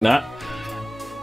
that.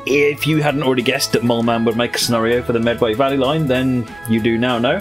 If you hadn't already guessed that Moleman would make a scenario for the Medway Valley line, then you do now know.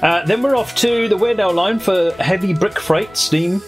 Uh, then we're off to the Weird line for heavy brick freight steam,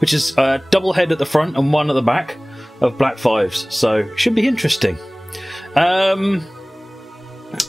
which is a double head at the front and one at the back of Black Fives. So should be interesting. Um,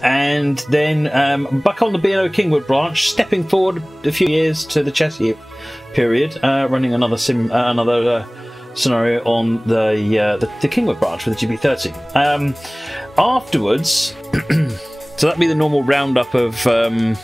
and then um, back on the B&O Kingwood branch, stepping forward a few years to the Chessie period, uh, running another sim, uh, another uh, scenario on the, uh, the, the Kingwood branch with the GP30. Um, afterwards, so that'd be the normal roundup of um,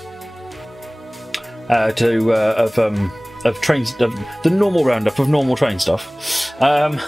uh, to uh, of um, of trains of the normal roundup of normal train stuff. Um,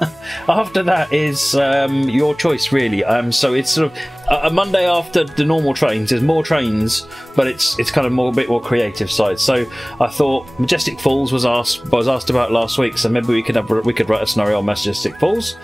after that is um, your choice, really. Um, so it's sort of a, Monday after the normal trains. There's more trains, but it's it's kind of more a bit more creative side. So I thought Majestic Falls was asked was asked about last week, so maybe we could have we could write a scenario on Majestic Falls,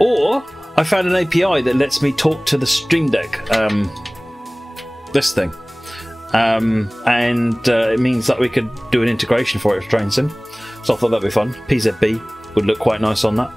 or I found an API that lets me talk to the Stream Deck. Um, this thing. Um, and uh, it means that we could do an integration for it for Train Sim. So I thought that'd be fun. PZB would look quite nice on that.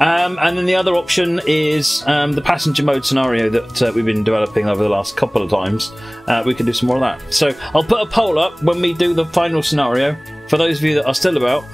Um, and then the other option is um, the passenger mode scenario that uh, we've been developing over the last couple of times. Uh, we can do some more of that. So I'll put a poll up when we do the final scenario. For those of you that are still about,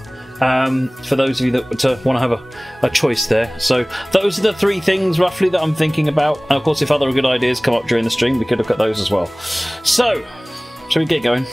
um, for those of you that want to have a, a, choice there. So those are the three things roughly that I'm thinking about. And of course, if other good ideas come up during the stream, we could look at those as well. So, shall we get going?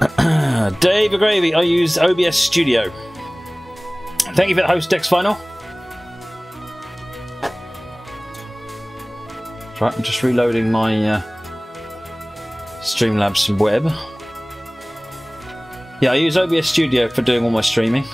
Dave Gravy, I use OBS Studio. Thank you for the host, Dex Final. Right, I'm just reloading my uh, Streamlabs web. Yeah, I use OBS Studio for doing all my streaming.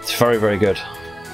It's very, very good.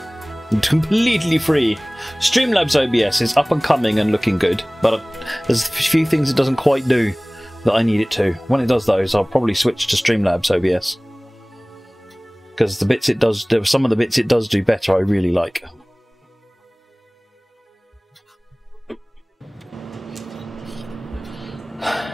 Completely free. Streamlabs OBS is up and coming and looking good, but there's a few things it doesn't quite do that I need it to. When it does those, I'll probably switch to Streamlabs OBS because the bits it does, some of the bits it does do better, I really like.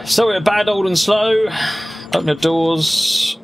So we're Bad Oldesloe. Open the doors.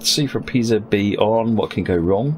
C for PZB on. What can go wrong?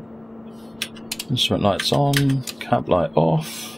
Instrument lights on. Cab light off.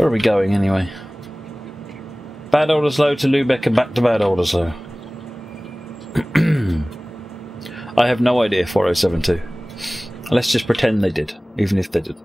Where are we going anyway? Bad Oldesloe to Lubeck and back to Bad Oldesloe. I have no idea 4072. Let's just pretend they did, even if they did.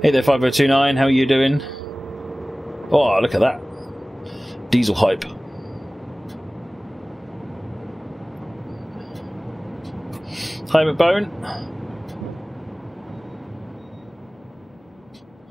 hey there 5029, how are you doing? Oh, look at that. Diesel hype. Time at bone.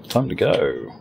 Time to go.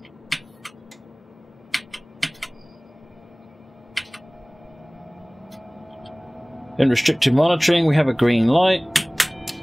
In restricted monitoring, we have a green light.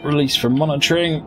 Release from monitoring.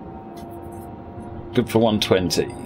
Good for 120.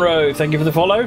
Thank you for the follow.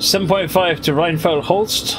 Seven point five to Reinfeld Holst.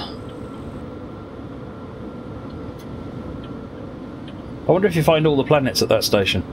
I wonder if you find all the planets at that station.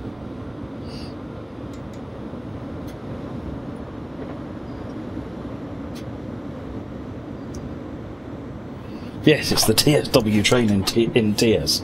Yes, it's the TSW train in, T in TS.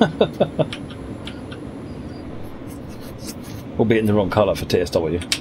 Albeit in the wrong colour for TSW.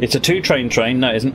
It's a two train train, no it isn't.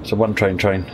It's a one train train.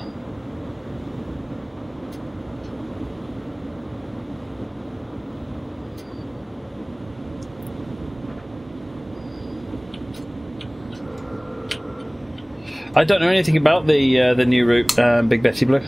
I don't know anything about the uh, the new route, uh, Big Betty Blue.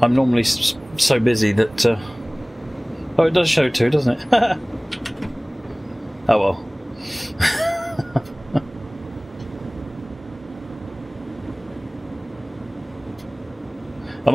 I'm normally so busy that. Uh... Oh, it does show too, doesn't it? oh well.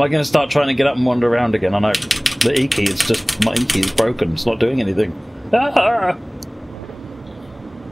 Am I going to start trying to get up and wander around again? I know the E key is just my E key is broken. It's not doing anything. Ah!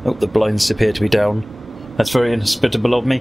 Oh, the blinds appear to be down. That's very inhospitable of me.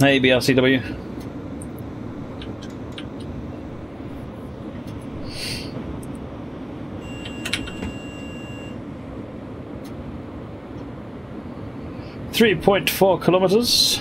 Hey, BRCW. Three point four kilometers.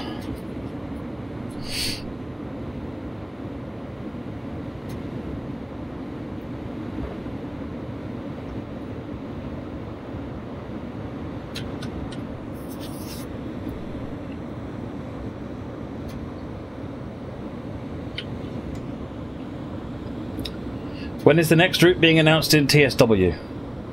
When is the next route being announced in TSW?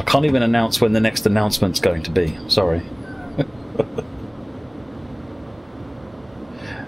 I can't even announce when the next announcement's going to be. Sorry.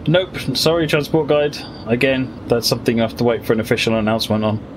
Nope, sorry Transport Guide. Again, that's something I have to wait for an official announcement on.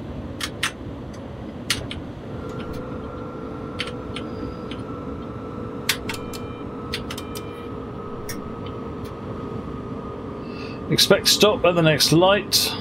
Expect stop at the next light.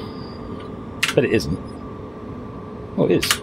But it isn't. Oh, it is.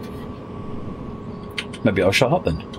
Maybe I'll shut up then.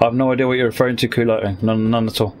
I have no idea what you're referring to, Kulo. None, none at all.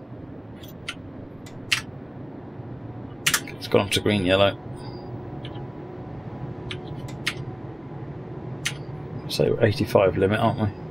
It's gone up to green, yellow. So 85 limit, aren't we?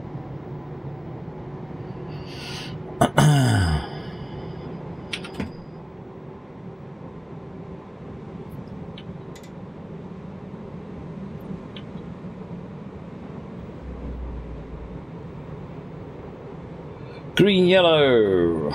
Green yellow.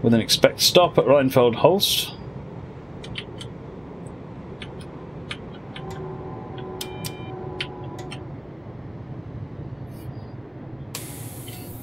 With an expect stop at Reinfeld Holst.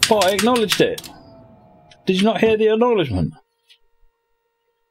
Oh, I acknowledged it. Did you not hear the acknowledgement?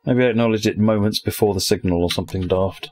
Maybe I acknowledged it moments before the signal or something daft.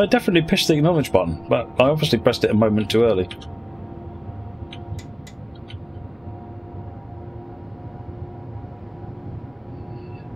I definitely pushed the acknowledge button, but I obviously pressed it a moment too early.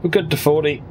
We're good to 40.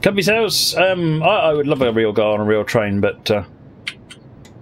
Company's house. Um, I, I, would love a real guy on a real train, but uh,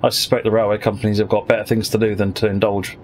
I suspect the railway companies have got better things to do than to indulge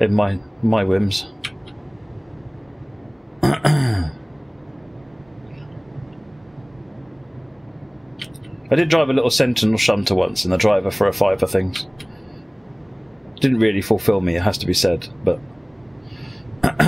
in my my whims. I did drive a little Sentinel shunter once in the driver for a fiver things. Didn't really fulfill me, it has to be said, but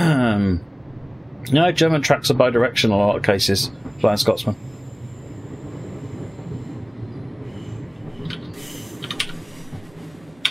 no, German tracks are bi-directional in a lot of cases, Flying Scotsman.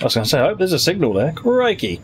I was going to say, I hope there's a signal there. Crikey!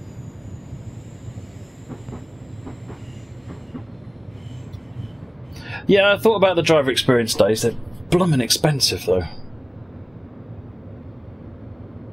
Yeah, I thought about the driver experience days. They're blooming expensive, though.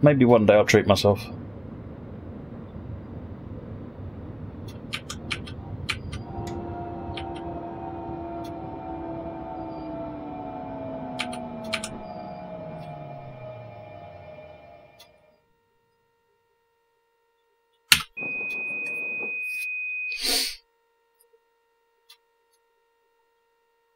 Maybe one day I'll treat myself.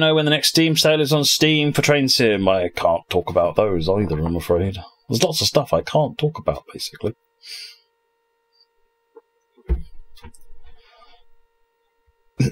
Know when the next Steam sale is on Steam for Train Sim? I can't talk about those either, I'm afraid. There's lots of stuff I can't talk about, basically.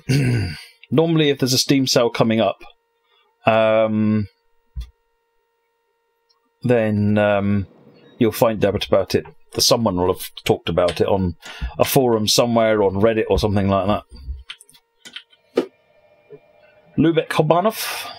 Normally, if there's a Steam sale coming up, um, then um, you'll find out about it. Someone will have talked about it on a forum somewhere, on Reddit or something like that. Lubeck Hauptbahnhof,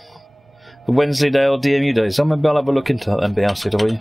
the Wensleydale DMU days. So maybe I'll have a look into that then, BRCW.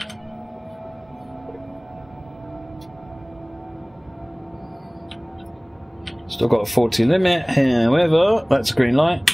Still got a 40 limit, however, that's a green light.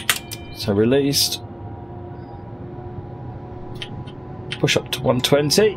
So released. Push up to 120.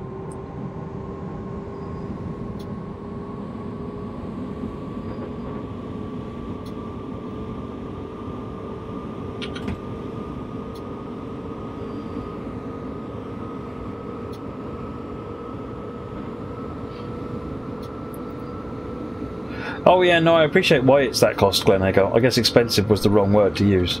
Yeah, no, I appreciate why it's that cost, Glen Echo. I guess expensive was the wrong word to use.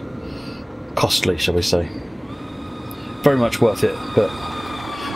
Costly, shall we say. Very much worth it, but...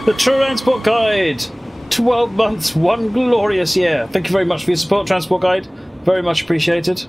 The True Transport Guide! 12 months, one glorious year. Thank you very much for your support, Transport Guide. Very much appreciated.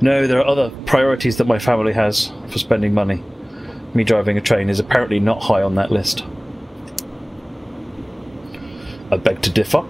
No, there are other priorities that my family has for spending money me driving a train is apparently not high on that list. I beg to differ.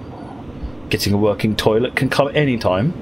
Getting a working toilet can come any time.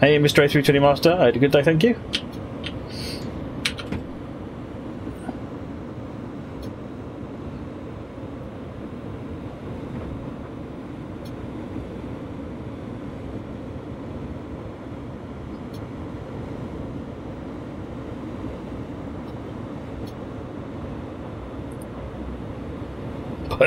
Hey, Mr. A320 Master, I had a good day, thank you.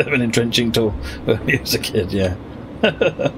Of an entrenching tool when he was a kid, yeah.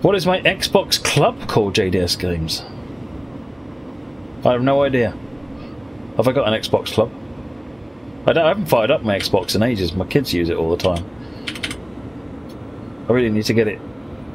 What is my Xbox club called, JDS Games? I have no idea. Have I got an Xbox club? I, I haven't fired up my Xbox in ages. My kids use it all the time. I really need to get it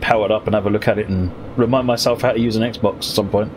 powered up and have a look at it and remind myself how to use an Xbox at some point.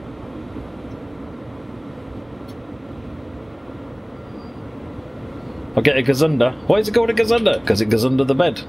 I'll get a Gazunder. Why is it called a Gazunder? Because it goes under the bed.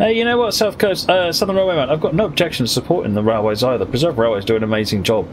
Hey, you know what, South Coast, uh, Southern Railway man, I've got no objection to supporting the railways either. Preserve Railways do an amazing job.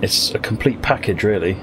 It's a complete package, really.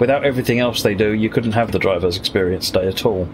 Without everything else they do, you couldn't have the driver's experience day at all.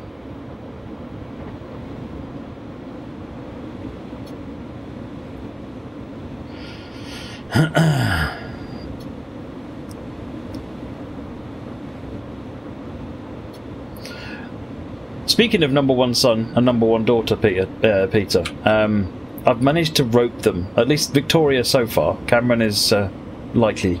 Speaking of number one son and number one daughter, Peter, uh, Peter, um, I've managed to rope them. At least Victoria so far. Cameron is uh, likely.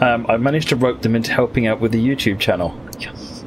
Um, I've managed to rope them into helping out with the YouTube channel. Yes.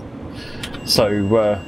So uh,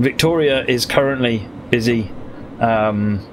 Victoria is currently busy um,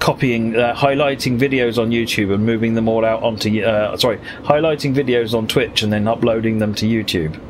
copying, uh, highlighting videos on YouTube and moving them all out onto. Uh, sorry, highlighting videos on Twitch and then uploading them to YouTube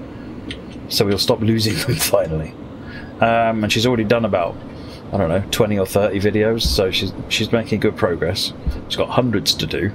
so we'll stop losing them finally. Um, and she's already done about I don't know 20 or 30 videos, so she's she's making good progress. She's got hundreds to do.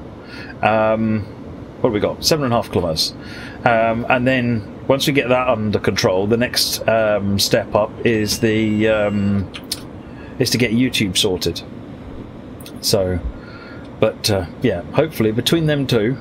Um, what have we got? Seven and a half kilometers, um, and then once we get that under control, the next um, step up is the um, is to get YouTube sorted. So, but uh, yeah, hopefully between them two,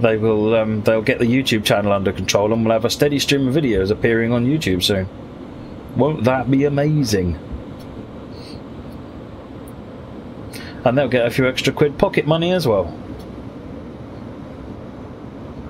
they will um, they'll get the YouTube channel under control and we'll have a steady stream of videos appearing on YouTube soon. Won't that be amazing? And they'll get a few extra quid pocket money as well.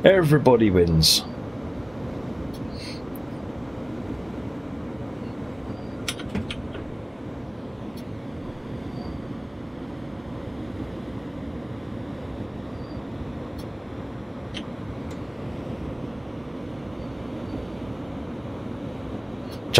Everybody wins.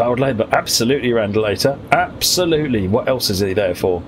Child labour, absolutely, Randalator. Absolutely. What else is he there for?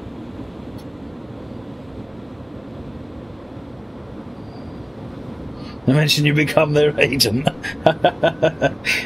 I mentioned you become their agent.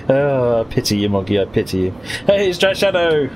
oh, I pity you, Moggy. I pity you. Hey, Shadow.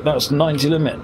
Hello, that's 90 limit.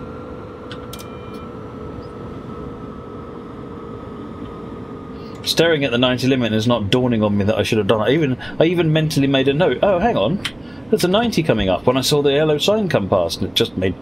Staring at the 90 limit is not dawning on me that I should have done it. I even, I even mentally made a note. Oh, hang on. There's a 90 coming up when I saw the yellow sign come past, and it just made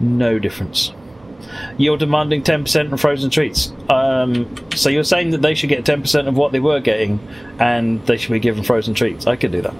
no difference. You're demanding 10% from frozen treats. Um, so you're saying that they should get 10% of what they were getting, and they should be given frozen treats. I could do that.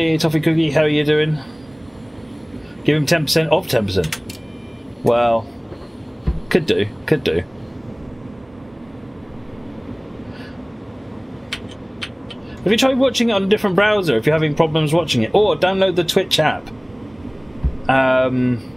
Toffee Cookie, how are you doing? Give him 10% off 10%. Well, could do, could do. Have you tried watching it on a different browser if you're having problems watching it? Or download the Twitch app. Um,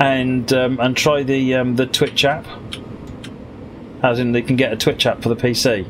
and um, and try the um, the Twitch app. As in, they can get a Twitch app for the PC.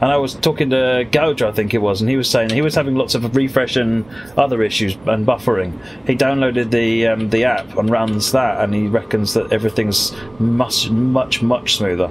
And I was talking to Gouger, I think it was, and he was saying he was having lots of refresh and other issues and buffering. He downloaded the um, the app and runs that, and he reckons that everything's much, much, much smoother.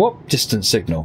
What distance signal?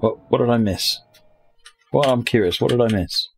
What what did I miss? Well, I'm curious. What did I miss?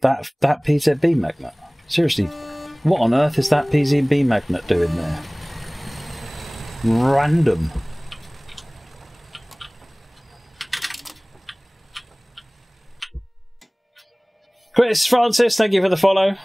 That that PZB magnet. Seriously, what on earth is that PZB magnet doing there? Random. Chris Francis, thank you for the follow.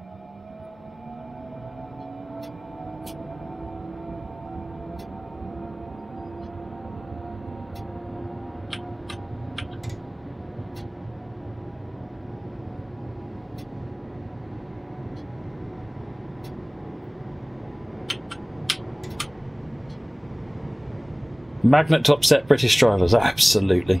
Magnet to upset British drivers, absolutely.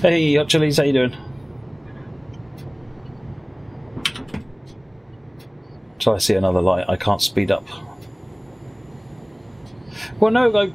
Hey, Hot Chilies, how you doing? Till I see another light, I can't speed up. Well, no, like,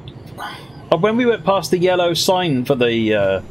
uh, when we went past the yellow sign for the... Uh,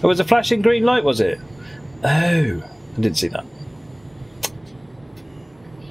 it was a flashing green light, was it? Oh, I didn't see that.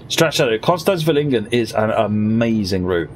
Strat Shadow, Konstanz-Villingen is an amazing route.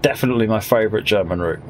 Definitely my favourite German route.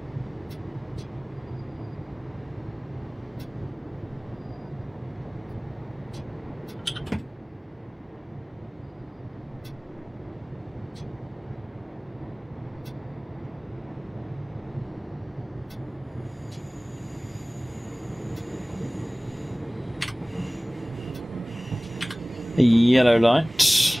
Yellow light.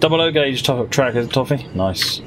Double O gauge top track is toffee. Nice.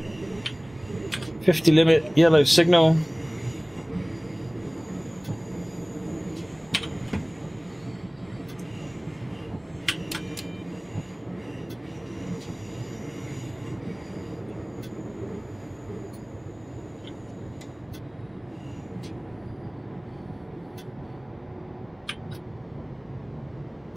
50 limit, yellow signal.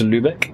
Into Lubeck.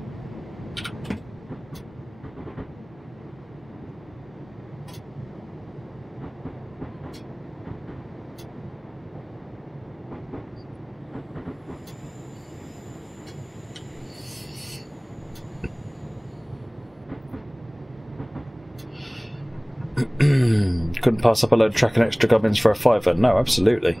Couldn't pass up a load of tracking extra gubbins for a fiver. No, absolutely.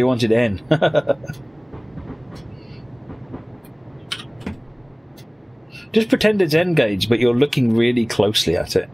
You wanted N. Just pretend it's N-gauge, but you're looking really closely at it.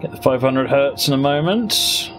Get the 500 hertz in a moment.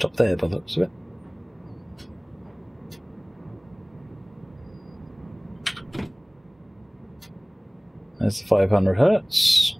Stop there by the looks of it. There's the 500 hertz.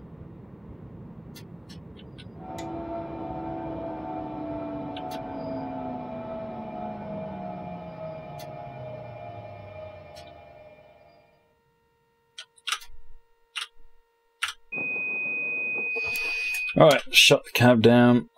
All right, shut the cab down.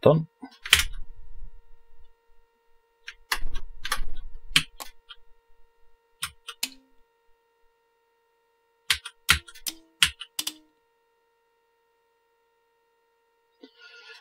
Done.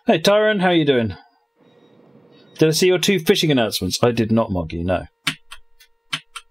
Hey Tyron, how are you doing? Did I see your two fishing announcements? I did not, Moggy, no.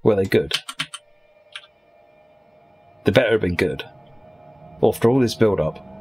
Were they good? They better have been good. After all this build up.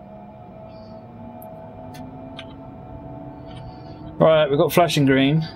Right, we've got flashing green.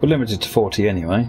We're limited to 40 anyway.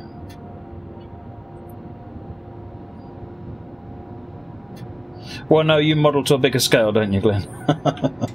Well, no, you model to a bigger scale, don't you, Glenn?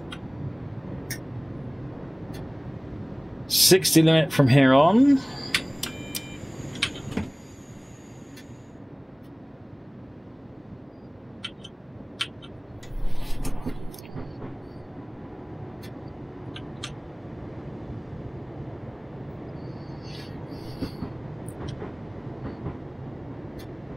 60 limit from here on.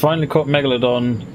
Finally caught Megalodon.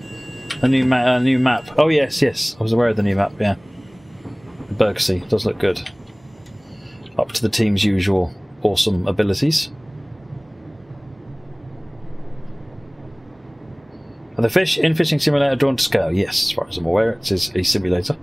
A new, a new map. Oh yes, yes. I was aware of the new map, yeah. Bergsee does look good. Up to the team's usual awesome abilities. Are the fish in Fishing Simulator drawn to scale? Yes, as far as I'm aware, it is a simulator.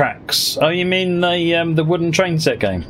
tracks. Oh, you mean the um, the wooden train set game?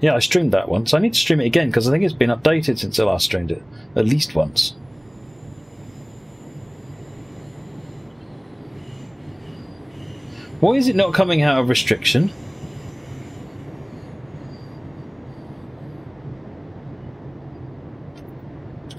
Yeah, I streamed that once. I need to stream it again because I think it's been updated since I last streamed it, at least once. Why is it not coming out of restriction?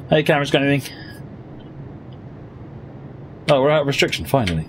Hey, camera's got anything? Oh, we're out of restriction, finally.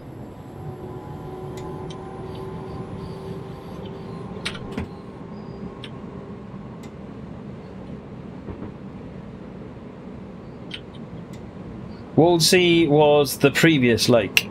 Waldsee was the previous lake.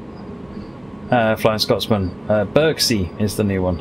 Uh, Flying Scotsman. Uh, Bergsee is the new one.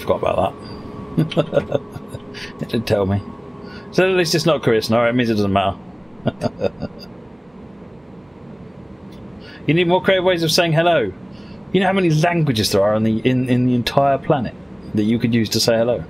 Forgot about that. it didn't tell me. So at least it's not Chris. No, it means it doesn't matter. You need more creative ways of saying hello. You know how many languages there are in the in, in the entire planet that you could use to say hello.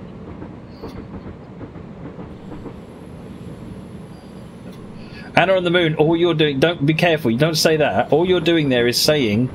Anna on the moon. All you're doing. Don't be careful. You don't say that. All you're doing there is saying,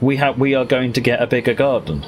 "We have. We are going to get a bigger garden."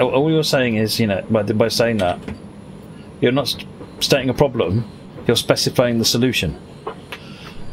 All you're saying is, you know, by, by saying that, you're not stating a problem you're specifying the solution.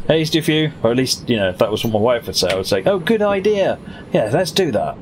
Hey, you, or at least, you know, if that was what my wife would say, I would say, oh, good idea. Yeah, let's do that.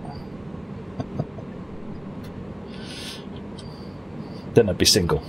then I'd be single.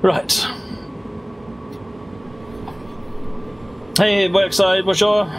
Right. Hey, Workside, bonjour.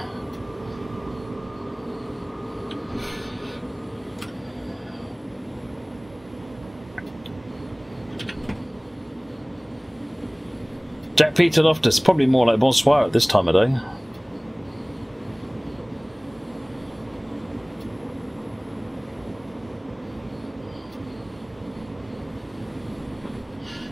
Jack Peter Loftus, probably more like Bonsoir at this time of day.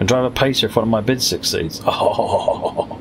And drive a pacer if one of my bids succeeds. Oh.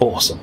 awesome.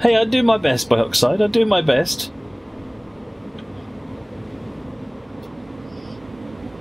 Hey, I do my best by Oxide. I do my best.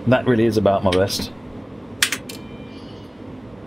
That really is about my best.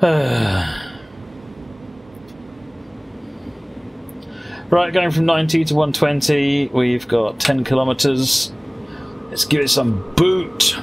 right, going from 90 to 120, we've got 10 kilometres. Let's give it some boot.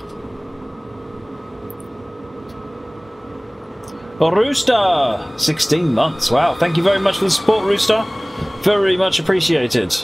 Oh, Rooster! 16 months. Wow, thank you very much for the support, Rooster. Very much appreciated.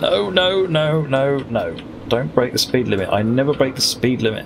No, no, no, no, no. Don't break the speed limit. I never break the speed limit.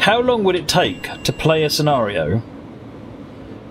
How long would it take to play a scenario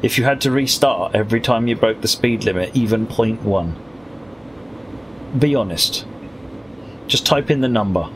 if you had to restart every time you broke the speed limit, even 0.1? Be honest. Just type in the number.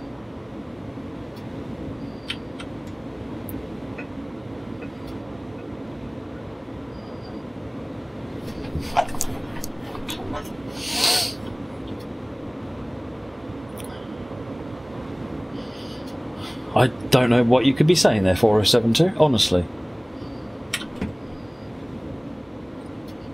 I don't know what you could be saying there, 4072, honestly.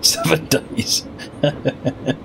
Seven days.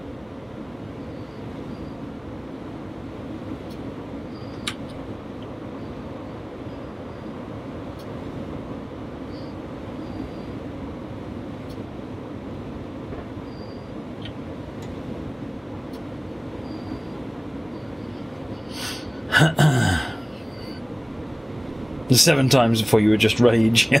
Seven times before you would just rage.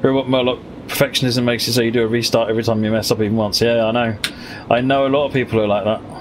Robot Murloc perfectionism makes it so you do a restart every time you mess up even once. Yeah, I know. I know a lot of people are like that.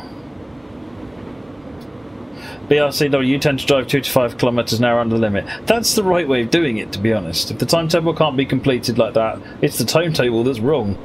BRCW, you tend to drive 2 to 5 kilometres an hour under the limit. That's the right way of doing it, to be honest. If the timetable can't be completed like that, it's the timetable that's wrong.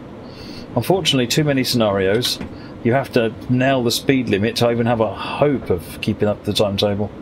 Unfortunately, too many scenarios, you have to nail the speed limit to even have a hope of keeping up the timetable.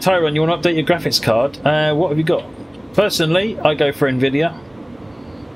Tyrone, you want to update your graphics card? Uh, what have you got? Personally, I go for Nvidia,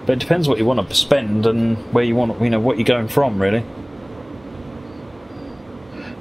but it depends what you want to spend and where you want, you know, what you're going from, really.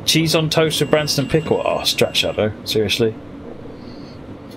Cheese on toast with Branston pickle. Oh, Strat Shadow, seriously.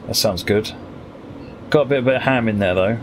That sounds good. Got a bit, a bit of ham in there though.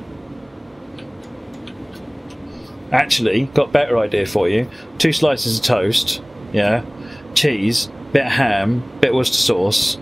Actually, got better idea for you. Two slices of toast, yeah, cheese, bit of ham, bit of Worcester sauce.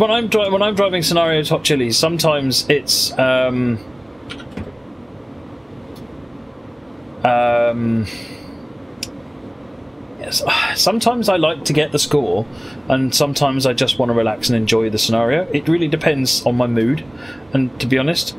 When I'm driving, when I'm driving scenario hot chilies, sometimes it's um, um, yes, sometimes I like to get the score, and sometimes I just want to relax and enjoy the scenario. It really depends on my mood, and to be honest,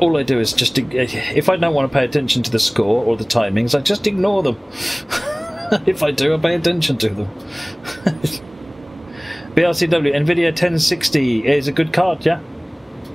all I do is just if I don't want to pay attention to the score or the timings, I just ignore them. if I do, I pay attention to them. BRCW Nvidia 1060 is a good card, yeah.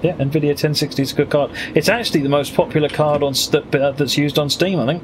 Yeah, Nvidia 1060 is a good card. It's actually the most popular card on uh, that's used on Steam, I think.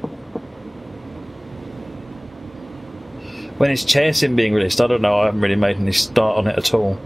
When is Chairsim being released? I don't know. I haven't really made any start on it at all.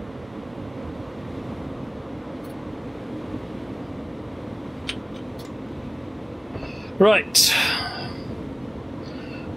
Right.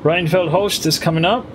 Reinfeld Holst is coming up.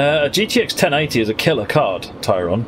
Uh, a GTX 1080 is a killer card, Tyron.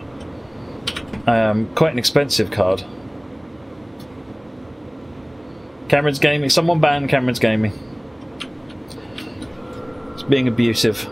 Um, quite an expensive card. Cameron's Gaming. Someone banned Cameron's Gaming. It's being abusive.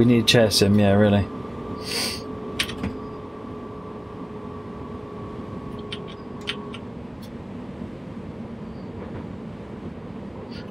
We need Chairsim, yeah, really.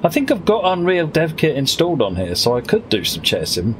I think I've got Unreal Dev Kit installed on here, so I could do some Chairsim.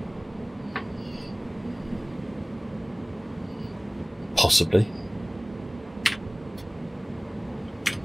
Possibly.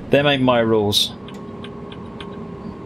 Them ain't my rules.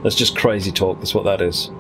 That's just crazy talk, that's what that is.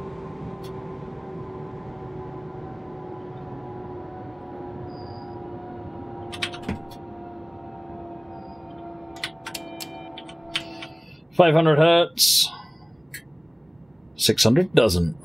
Five hundred hertz. 600 doesn't.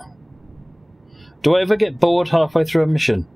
Do I ever get bored halfway through a mission?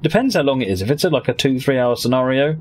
Depends how long it is. If it's a, like a two, three hour scenario,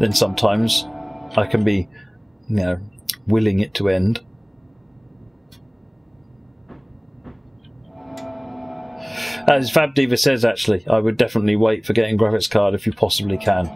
then sometimes I can be, you know, willing it to end. As Fab Diva says, actually, I would definitely wait for getting graphics card if you possibly can.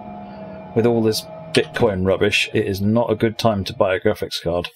With all this Bitcoin rubbish, it is not a good time to buy a graphics card.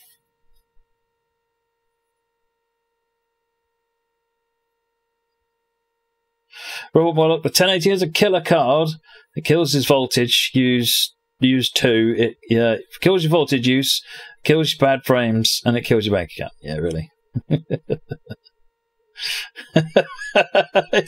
Robot Warlock, the 1080 is a killer card. It kills his voltage. Use use two. It yeah, kills your voltage use, kills your bad frames, and it kills your bank account. Yeah, really.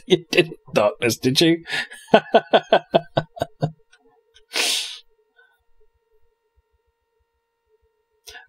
you did darkness, did you?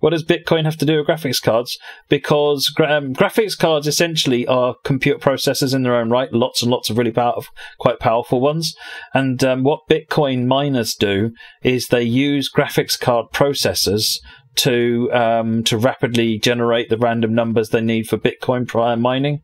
What does Bitcoin have to do with graphics cards? Because um, graphics cards essentially are computer processors in their own right, lots and lots of really powerful, quite powerful ones. And um, what Bitcoin miners do is they use graphics card processors to um, to rapidly generate the random numbers they need for Bitcoin prior mining,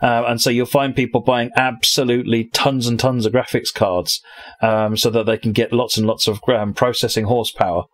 uh, and so you'll find people buying absolutely tons and tons of graphics cards um, so that they can get lots and lots of um, processing horsepower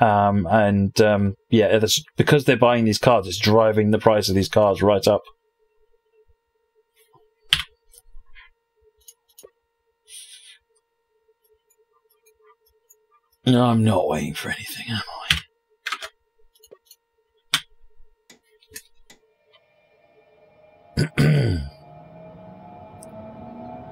um, and um, yeah, because they're buying these cars, it's driving the price of these cars right up. No, I'm not waiting for anything, am I?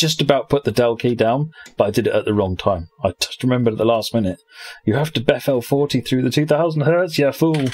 just about put the del key down, but I did it at the wrong time. I just remembered at the last minute. You have to Befehl 40 through the 2000 hertz, yeah, fool.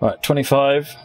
Right, 25.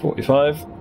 Forty-five.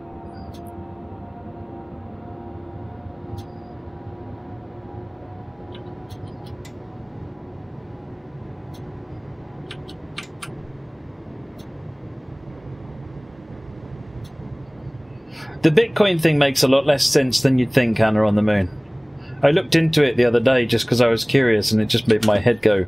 The Bitcoin thing makes a lot less sense than you'd think, Anna on the Moon. I looked into it the other day just because I was curious and it just made my head go,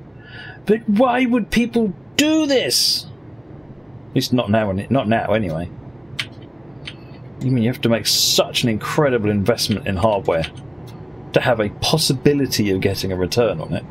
but why would people do this? At least not now, not now anyway. You mean you have to make such an incredible investment in hardware to have a possibility of getting a return on it?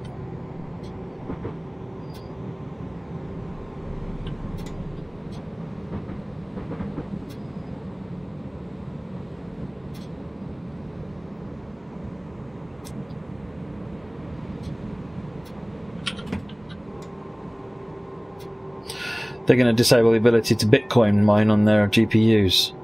They're going to disable the ability to Bitcoin mine on their GPUs.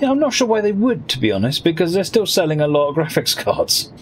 Yeah, I'm not sure why they would, to be honest, because they're still selling a lot of graphics cards.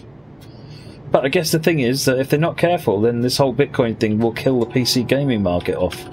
But I guess the thing is that if they're not careful, then this whole Bitcoin thing will kill the PC gaming market off.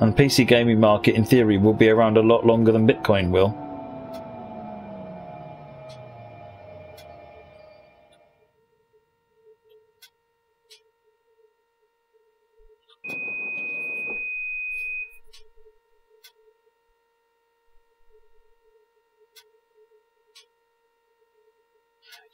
And PC gaming market, in theory, will be around a lot longer than Bitcoin will.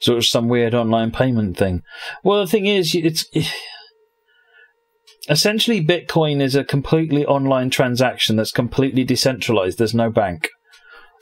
Sort of some weird online payment thing. Well, the thing is, it's essentially Bitcoin is a completely online transaction that's completely decentralized. There's no bank.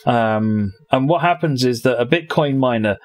Um, and what happens is that a Bitcoin miner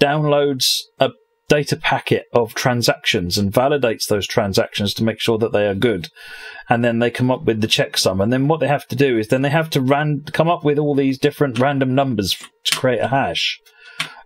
downloads a data packet of transactions and validates those transactions to make sure that they are good. And then they come up with the checksum. And then what they have to do is then they have to ran- come up with all these different random numbers to create a hash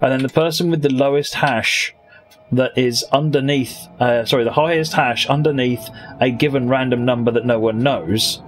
and then the person with the lowest hash that is underneath, uh, sorry, the highest hash underneath a given random number that no one knows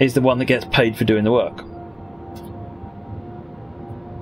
is the one that gets paid for doing the work.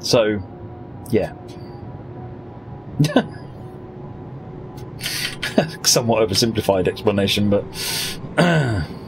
So, yeah. Somewhat oversimplified explanation, but.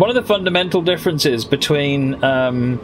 One of the fundamental differences between um,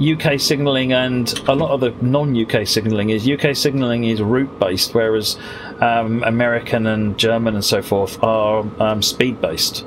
UK signalling and a lot of the non-UK signalling is UK signalling is route based, whereas um, American and German and so forth are um, speed based.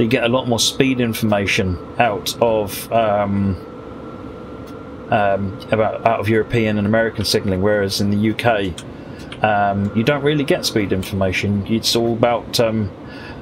You get a lot more speed information out of um, um, about out of European and American signalling, whereas in the UK um, you don't really get speed information. It's all about um,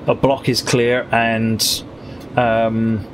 a block is clear and um,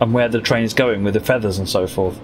and where the train is going with the feathers and so forth.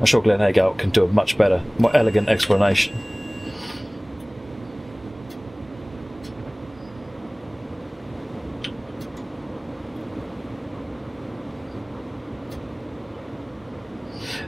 I'm sure Glenn Hagout can do a much better, more elegant explanation.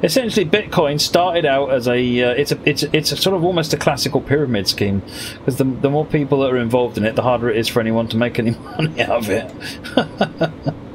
Essentially Bitcoin started out as a uh, it's a it's it's a sort of almost a classical pyramid scheme because the the more people that are involved in it, the harder it is for anyone to make any money out of it.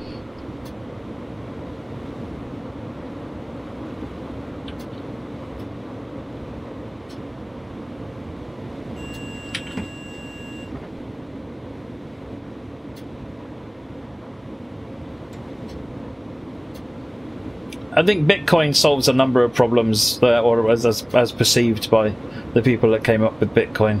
I think Bitcoin solves a number of problems, or as, as, as perceived by the people that came up with Bitcoin.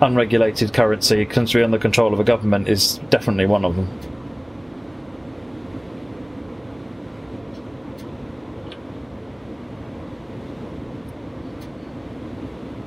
Unregulated currency, country under control of a government, is definitely one of them.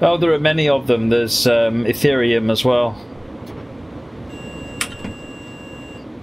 Oh, there are many of them. There's um, Ethereum as well.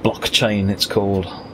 Blockchain, it's called.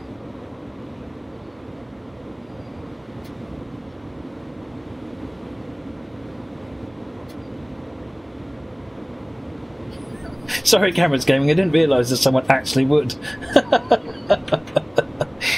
Sorry, Cameron's Gaming, I didn't realise that someone actually would.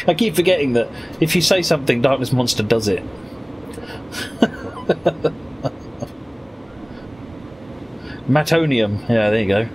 I keep forgetting that if you say something, Darkness Monster does it. Matonium, yeah, there you go.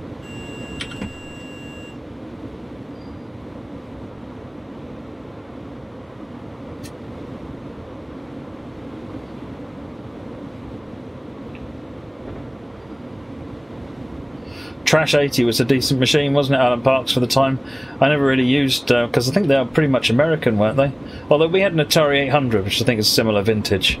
Trash 80 was a decent machine, wasn't it, Alan Parks, for the time? I never really used, because uh, I think they are pretty much American, weren't they? Although we had an Atari 800, which I think is similar vintage.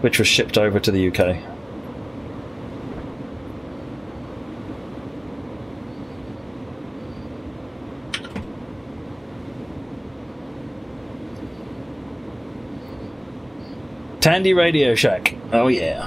which was shipped over to the UK. Tandy Radio Shack. Oh yeah.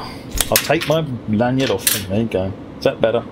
I'll take my lanyard off. There you go. Is that better?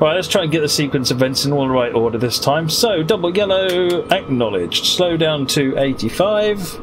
Right, let's try and get the sequence events in all the right order this time. So, double yellow, acknowledged. Slow down to 85.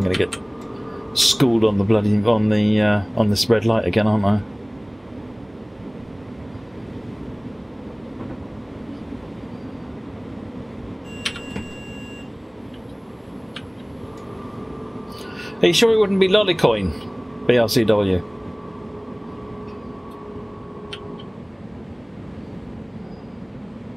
I'm going to get schooled on the bloody on the uh, on this red light again, aren't I? Are you sure it wouldn't be Lollycoin? BRCW.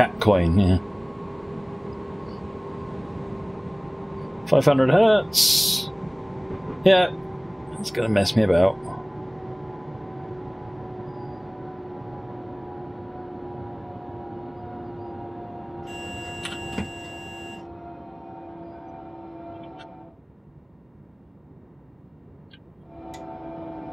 Catcoin, yeah. 500 hertz. Yeah, it's gonna mess me about.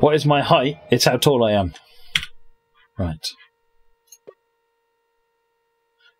What is my height? It's how tall I am. Right.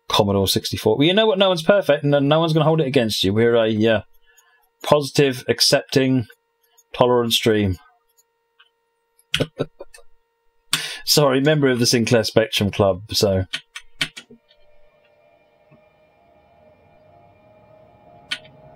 Commodore 64. Well, you know what? No one's perfect, and no one's going to hold it against you. We're a uh, positive, accepting, tolerant stream. Sorry, member of the Sinclair Spectrum Club, so.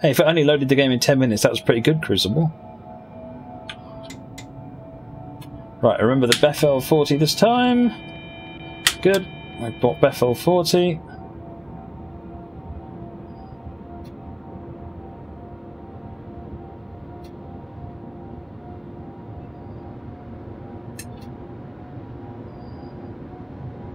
Hey, if it only loaded the game in 10 minutes, that was pretty good, Crucible. Right, I remember the Befehl 40 this time. Good. I bought Befehl 40.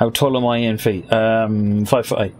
How tall am I in feet? Um, five foot eight.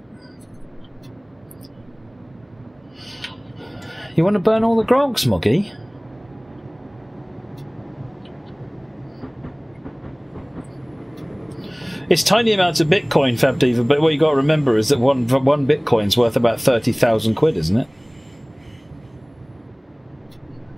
You want to burn all the grogs, Moggy? It's tiny amounts of Bitcoin, Fab Fabdiva, but what you got to remember is that one one Bitcoin's worth about thirty thousand quid, isn't it?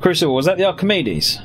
Crucible, was that the Archimedes?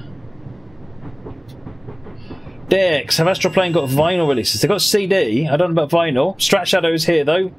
Dix, have Astral Plane got vinyl releases? They've got CD. I don't know about vinyl. Strat Shadow's here though.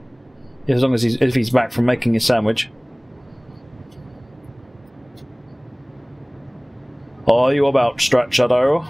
As long as he's if he's back from making his sandwich. Are you about Strat Shadow?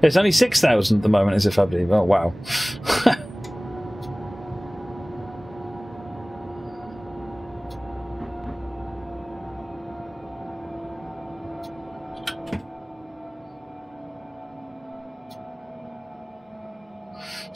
It's only 6,000 at the moment, as if I believe. Oh, wow.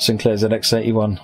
Sinclair's NX81.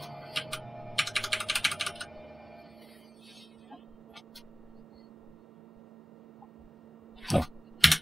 Oh.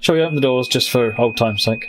Shall we open the doors just for old time's sake?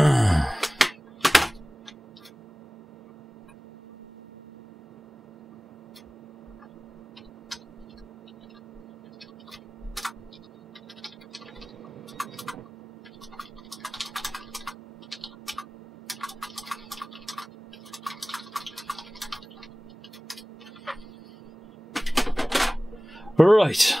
Right.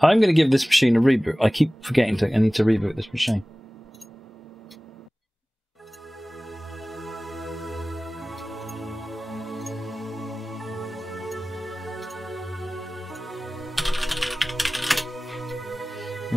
I'm going to give this machine a reboot. I keep forgetting to. I need to reboot this machine.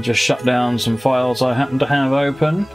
just shut down some files I happen to have open.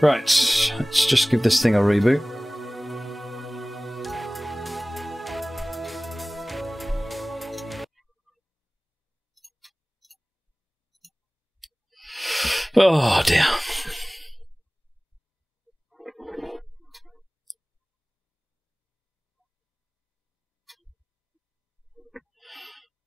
Right, let's just give this thing a reboot.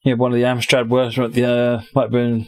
Yeah, one of the Amstrad works at the uh, might have been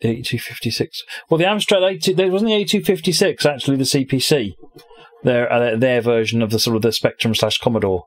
8256. Well, the Amstrad 82, there wasn't the 8256 actually the CPC. Their uh, their version of the sort of the Spectrum slash Commodore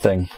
thing.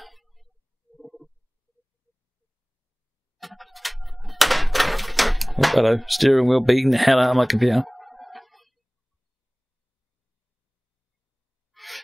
Oh, hello, steering wheel beating the hell out of my computer.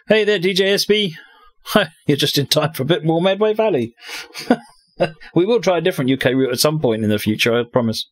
Hey there, DJ SB. You're just in time for a bit more Medway Valley. we will try a different UK route at some point in the future, I promise.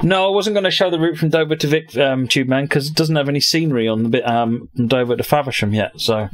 No, I wasn't going to show the route from Dover to Vic um, Tube Man because it doesn't have any scenery on the bit um, from Dover to Faversham yet. So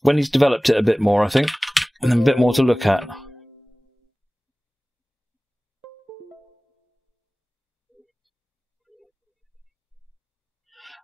when he's developed it a bit more, I think, and then a bit more to look at.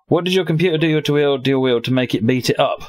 What did your computer do to your wheel to make it beat it up?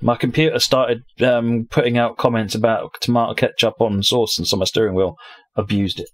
My computer started um, putting out comments about tomato ketchup on sauce, and so my steering wheel abused it.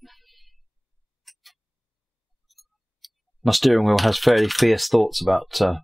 My steering wheel has fairly fierce thoughts about uh,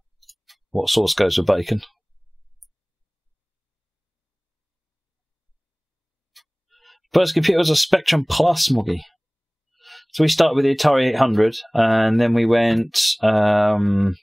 what sauce goes with bacon. First computer was a Spectrum Plus, Moggy. So we started with the Atari 800, and then we went um,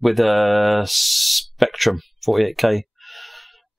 with a Spectrum 48K.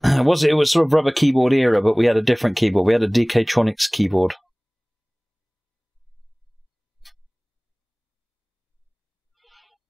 was it? It was sort of rubber keyboard era, but we had a different keyboard. We had a DK-Tronics keyboard.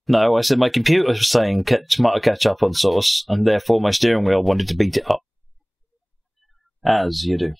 No, I said my computer was saying tomato ketchup on sauce, and therefore my steering wheel wanted to beat it up. As you do.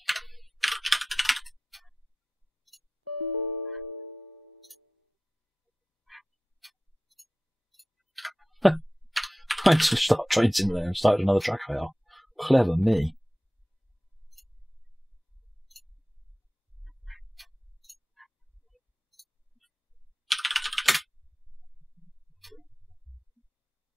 I to start Train Simulator and start another track I are. Clever me.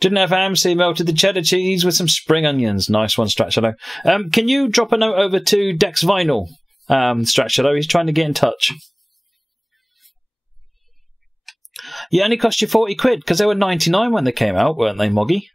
Didn't have ham, so melted the cheddar cheese with some spring onions. Nice one, Strat. Um, can you drop a note over to Dex Vinyl, um? He's trying to get in touch. Yeah, only cost you 40 quid because they were 99 when they came out, weren't they, Moggy?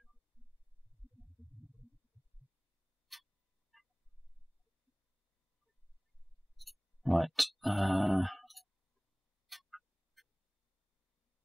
Right. Uh...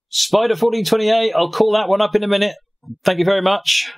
Spider 1428, I'll call that one up in a minute. Thank you very much.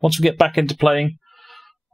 Once we get back into playing,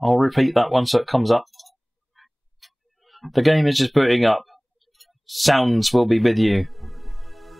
I'll repeat that one so it comes up. The game is just booting up. Sounds will be with you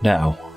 now.